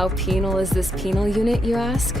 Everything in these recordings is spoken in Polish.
How penal is this penal unit, you ask?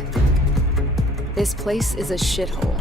This place is a shithole.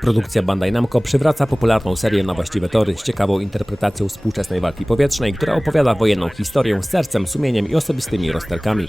Produkcja Bandai Namco przywraca popularną serię na właściwe tory z ciekawą interpretacją współczesnej walki powietrznej, która opowiada wojenną historię z sercem, sumieniem i osobistymi rozterkami.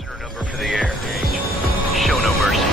no mercy.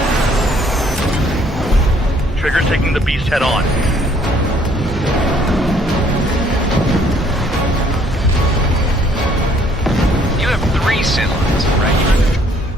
Trigger's taking the beast head on.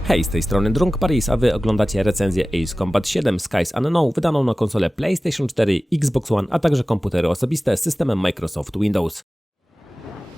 Hej, z tej strony Drunk Paris, a wy oglądacie recenzję Ace Combat 7 Skies Unknown, wydaną na konsolę PlayStation 4, Xbox One, a także komputery osobiste z systemem Microsoft Windows.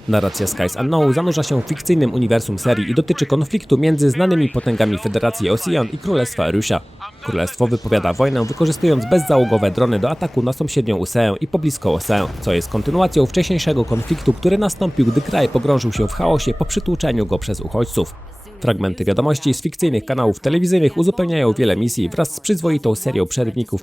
Narracja Skies Unknown zanurza się w fikcyjnym uniwersum serii i dotyczy konfliktu między znanymi potęgami Federacji Ocean i Królestwa Erusia. Królestwo wypowiada wojnę wykorzystując bezzałogowe drony do ataku na sąsiednią Oseę i poblisko Oseę, co jest kontynuacją wcześniejszego konfliktu, który nastąpił, gdy kraj pogrążył się w chaosie po przytłuczeniu go przez uchodźców. Fragmenty wiadomości z fikcyjnych kanałów telewizyjnych uzupełniają wiele misji wraz z przyzwoitą serią przerywników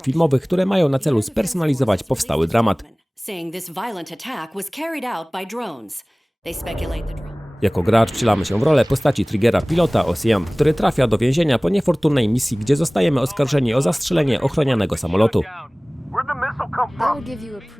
filmowych, które mają na celu spersonalizować powstały dramat. Jako gracz wcielamy się w rolę postaci Triggera pilota Ocean, który trafia do więzienia po niefortunnej misji, gdzie zostajemy oskarżeni o zastrzelenie ochronianego samolotu.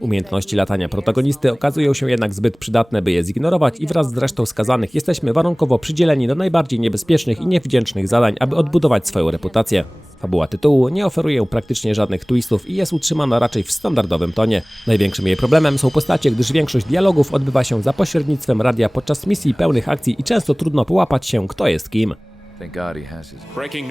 Umiejętności latania protagonisty okazują się jednak zbyt przydatne, by je zignorować i wraz z resztą skazanych jesteśmy warunkowo przydzieleni do najbardziej niebezpiecznych i niewdzięcznych zadań, aby odbudować swoją reputację. Fabuła tytułu nie oferuje praktycznie żadnych twistów i jest utrzymana raczej w standardowym tonie. Największym jej problemem są postacie, gdyż większość dialogów odbywa się za pośrednictwem radia podczas misji pełnych akcji i często trudno połapać się, kto jest kim. His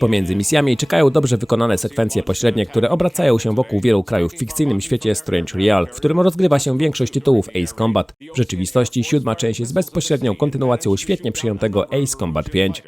Pomiędzy misjami czekają dobrze wykonane sekwencje pośrednie, które obracają się wokół wielu krajów w fikcyjnym świecie Strange Real, w którym rozgrywa się większość tytułów Ace Combat. W rzeczywistości siódma część jest bezpośrednią kontynuacją świetnie przyjętego Ace Combat 5.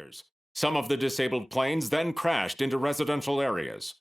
Some of the disabled planes then crashed into residential areas.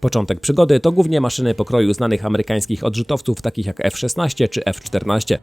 Początek przygody to głównie maszyny pokroju znanych amerykańskich odrzutowców takich jak F-16 czy F-14.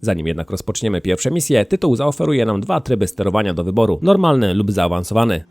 Zanim jednak rozpoczniemy pierwsze misje, tytuł zaoferuje nam dwa tryby sterowania do wyboru: normalny lub zaawansowany.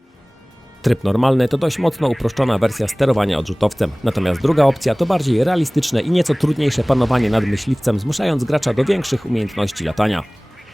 Tryb normalny to dość mocno uproszczona wersja sterowania odrzutowcem, natomiast druga opcja to bardziej realistyczne i nieco trudniejsze panowanie nad myśliwcem, zmuszając gracza do większych umiejętności latania.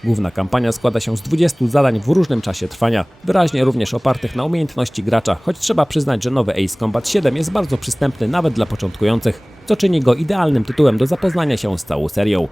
Główna kampania składa się z 20 zadań w różnym czasie trwania, wyraźnie również opartych na umiejętności gracza, choć trzeba przyznać, że nowy Ace Combat 7 jest bardzo przystępny nawet dla początkujących, co czyni go idealnym tytułem do zapoznania się z całą serią.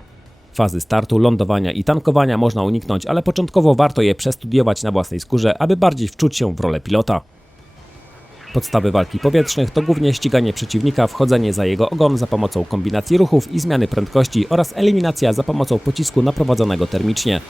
Fazy startu, lądowania i tankowania można uniknąć, ale początkowo warto je przestudiować na własnej skórze, aby bardziej wczuć się w rolę pilota. Podstawy walki powietrznych to głównie ściganie przeciwnika, wchodzenie za jego ogon za pomocą kombinacji ruchów i zmiany prędkości oraz eliminacja za pomocą pocisku naprowadzonego termicznie.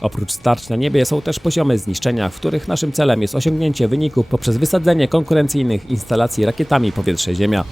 Oprócz starć na niebie są też poziomy zniszczenia, w których naszym celem jest osiągnięcie wyniku poprzez wysadzenie konkurencyjnych instalacji rakietami powietrze-ziemia.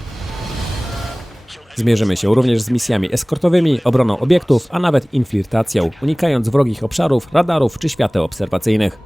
Zmierzymy się również z misjami eskortowymi, obroną obiektów, a nawet infiltracją, unikając wrogich obszarów, radarów czy świateł obserwacyjnych.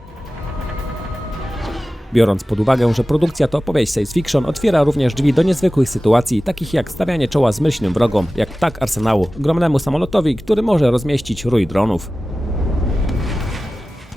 Biorąc pod uwagę, że produkcja to opowieść science fiction, otwiera również drzwi do niezwykłych sytuacji, takich jak stawianie czoła zmyślnym wrogom, jak ptak arsenału, ogromnemu samolotowi, który może rozmieścić rój dronów.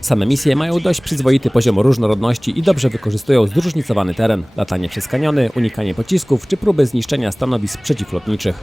Same misje mają dość przyzwoity poziom różnorodności i dobrze wykorzystują zróżnicowany teren, latanie przez kaniony, unikanie pocisków czy próby zniszczenia stanowisk przeciwlotniczych.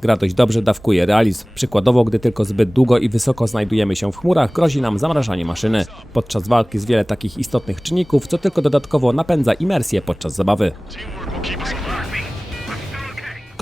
Gra dość dobrze dawkuje realizm. Przykładowo, gdy tylko zbyt długo i wysoko znajdujemy się w chmurach, grozi nam zamrażanie maszyny. Podczas walki jest wiele takich istotnych czynników, co tylko dodatkowo napędza imersję podczas zabawy.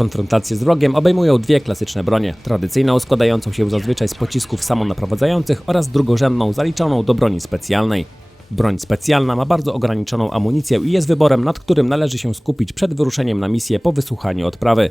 Konfrontacje z wrogiem obejmują dwie klasyczne bronie. Tradycyjną, składającą się zazwyczaj z pocisków samonaprowadzających oraz drugorzędną, zaliczoną do broni specjalnej. Broń specjalna ma bardzo ograniczoną amunicję i jest wyborem, nad którym należy się skupić przed wyruszeniem na misję po wysłuchaniu odprawy.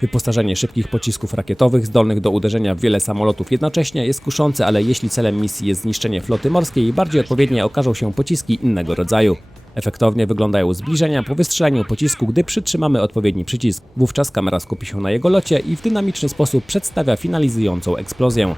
Wyposażenie szybkich pocisków rakietowych zdolnych do uderzenia w wiele samolotów jednocześnie jest kuszące, ale jeśli celem misji jest zniszczenie floty morskiej, bardziej odpowiednie okażą się pociski innego rodzaju. Efektownie wyglądają zbliżenia po wystrzeleniu pocisku, gdy przytrzymamy odpowiedni przycisk. Wówczas kamera skupi się na jego locie i w dynamiczny sposób przedstawia finalizującą eksplozję.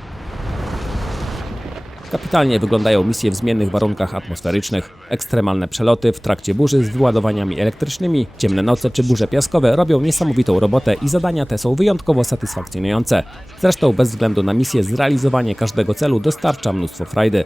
Kapitalnie wyglądają misje w zmiennych warunkach atmosferycznych. Ekstremalne przeloty w trakcie burzy z wyładowaniami elektrycznymi, ciemne noce czy burze piaskowe robią niesamowitą robotę i zadania te są wyjątkowo satysfakcjonujące. Zresztą bez względu na misję zrealizowanie każdego celu dostarcza mnóstwo frajdy.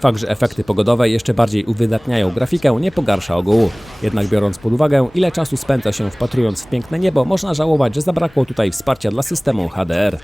Fakt, że efekty pogodowe jeszcze bardziej uwydatniają grafikę, nie pogarsza ogółu. Jednak biorąc pod uwagę, ile czasu spędza się wpatrując w piękne niebo, można żałować, że zabrakło tutaj wsparcia dla systemu HDR.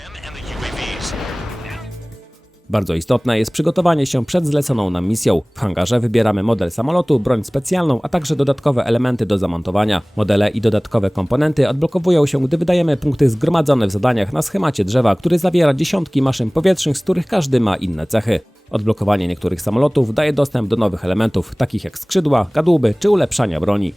Bardzo istotne jest przygotowanie się przed zleconą nam misją. W hangarze wybieramy model samolotu, broń specjalną, a także dodatkowe elementy do zamontowania. Modele i dodatkowe komponenty odblokowują się, gdy wydajemy punkty zgromadzone w zadaniach na schemacie drzewa, który zawiera dziesiątki maszyn powietrznych, z których każdy ma inne cechy. Odblokowanie niektórych samolotów daje dostęp do nowych elementów, takich jak skrzydła, kadłuby czy ulepszania broni.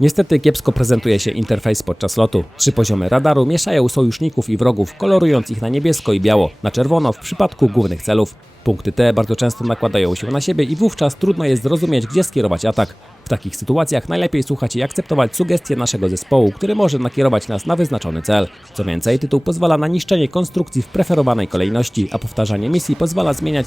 Niestety kiepsko prezentuje się interfejs podczas lotu. Trzy poziomy radaru mieszają sojuszników i wrogów, kolorując ich na niebiesko i biało, na czerwono w przypadku głównych celów. Punkty te bardzo często nakładają się na siebie i wówczas trudno jest zrozumieć, gdzie skierować atak. W takich sytuacjach najlepiej słuchać i akceptować sugestie naszego zespołu, który może nakierować nas na wyznaczony cel. Co więcej, tytuł pozwala na niszczenie konstrukcji w preferowanej kolejności, a powtarzanie misji pozwala zmieniać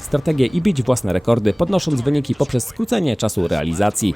strategię i bić własne rekordy, podnosząc wyniki poprzez skrócenie czasu realizacji.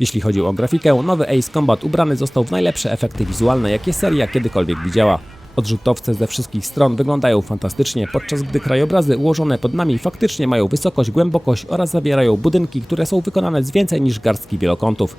Jeśli chodzi o grafikę, nowy Ace Combat ubrany został w najlepsze efekty wizualne, jakie seria kiedykolwiek widziała. Odrzutowce ze wszystkich stron wyglądają fantastycznie, podczas gdy krajobrazy ułożone pod nami faktycznie mają wysokość, głębokość oraz zawierają budynki, które są wykonane z więcej niż garstki wielokątów.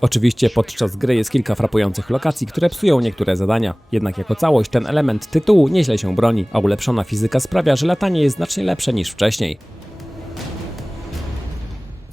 Oczywiście podczas gry jest kilka frapujących lokacji, które psują niektóre zadania. Jednak jako całość ten element tytułu nieźle się broni, a ulepszona fizyka sprawia, że latanie jest znacznie lepsze niż wcześniej.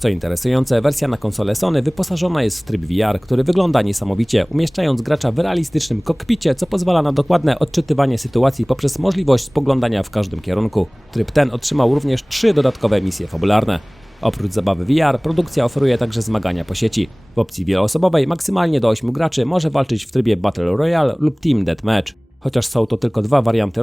Co interesujące, wersja na konsolę Sony wyposażona jest w tryb VR, który wygląda niesamowicie, umieszczając gracza w realistycznym kokpicie, co pozwala na dokładne odczytywanie sytuacji poprzez możliwość spoglądania w każdym kierunku. Tryb ten otrzymał również trzy dodatkowe misje fabularne. Oprócz zabawy VR, produkcja oferuje także zmagania po sieci. W opcji wieloosobowej maksymalnie do 8 graczy może walczyć w trybie Battle Royale lub Team Deathmatch. Chociaż są to tylko dwa warianty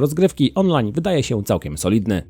rozgrywki, online wydaje się całkiem solidny.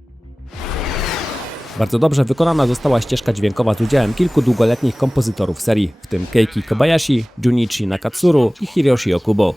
Bardzo dobrze wykonana została ścieżka dźwiękowa z udziałem kilku długoletnich kompozytorów serii, w tym Keiki Kobayashi, Junichi Nakatsuru i Hiroshi Okubo.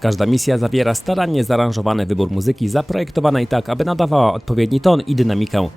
Każda misja zawiera starannie zaaranżowany wybór muzyki zaprojektowanej tak, aby nadawała odpowiedni ton i dynamikę.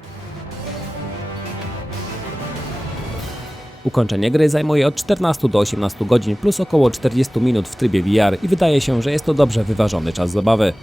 Ukończenie gry zajmuje od 14 do 18 godzin plus około 40 minut w trybie VR i wydaje się, że jest to dobrze wyważony czas zabawy.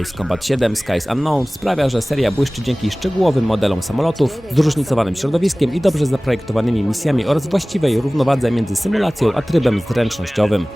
Ace Combat 7 Skies Unknown sprawia, że seria błyszczy dzięki szczegółowym modelom samolotów, zróżnicowanym środowiskiem i dobrze zaprojektowanymi misjami oraz właściwej równowadze między symulacją a trybem zręcznościowym.